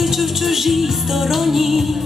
як в чужій стороні,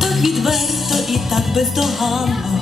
так відверто і так бездоганно.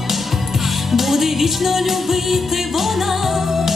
Буде вічно любити вона,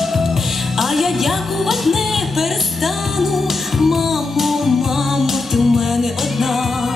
а я дякувати не перестану, мамо, мамо, ти в мене одна.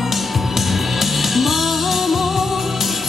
Мамо,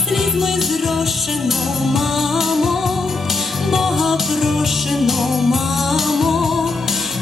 слізьми зрошено, мамо, Бога прошено, мамо,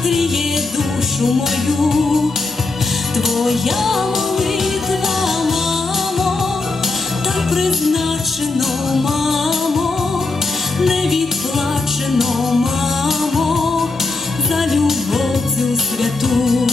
гріє душу мою, твоя молитва, мамо, так призначено, мамо, не відплачено, мамо, за любов цю святу.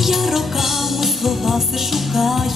Я роками слова все шукаю,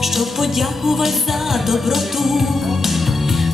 щоб подякувати за доброту.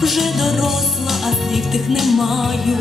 Вже доросла, а слів тих не маю,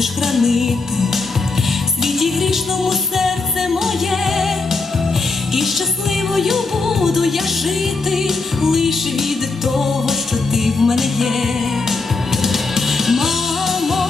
будеш хранити, світі грішному серце моє, і щасливою буду я жити, лиш від того, що ти в мене є. Мамо,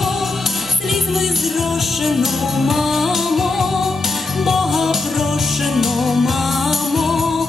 слізьми зрошено, мамо, Бога прошено, мамо,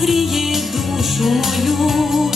гріє душу мою,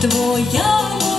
твоя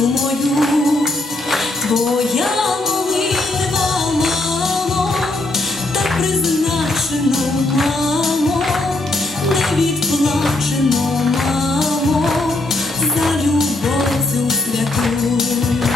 мою, твоя молитва, мамо, так призначено, мамо, не відплачено, мамо, за любов цю святу.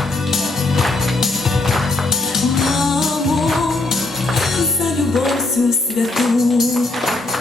Любов святу.